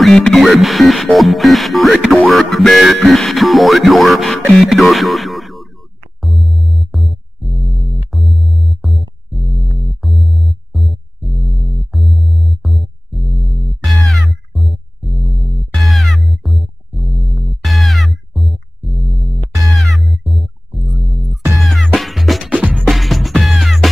frequencies on this record may destroy your penis.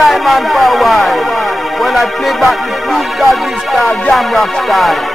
A. When I play back the Blue Doggy style, Jam Rock style.